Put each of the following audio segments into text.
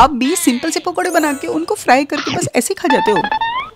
आप भी सिंपल से पकौड़े बना के उनको फ्राई करके बस ऐसे खा जाते हो।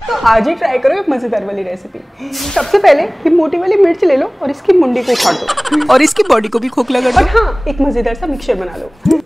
तो आज ही ट्राई करो एक मज़ेदार वाली रेसिपी सबसे पहले ये मोटी वाली मिर्च ले लो और इसकी मुंडी को उखाड़ दो। और इसकी बॉडी को भी खोखला कर दो। और हाँ एक मज़ेदार सा मिक्सचर बना लो।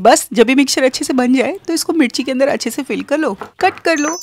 बस जब ये मिक्सचर अच्छे से बन जाए तो इसको मिर्ची के अंदर अच्छे से फिल कर लो कट कर लो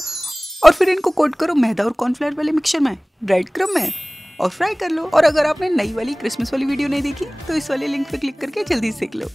और फिर इनको कोट करो मैदा और कॉर्नफ्लावर वाले मिक्सचर में ब्रेड क्रम में और फ्राई कर लो। और अगर आपने नई वाली क्रिसमस वाली वीडियो नहीं देखी तो इस वाले लिंक पे क्लिक करके जल्दी सीख लो।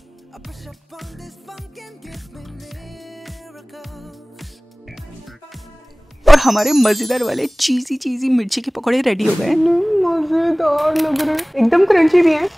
और हमारे मज़ेदार वाले चीजी चीजी मिर्ची के पकौड़े रेडी हो गए। मज़ेदार लग रहे एकदम क्रंची भी है।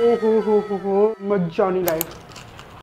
ओहो हो हो हो मज़ा नहीं लाए।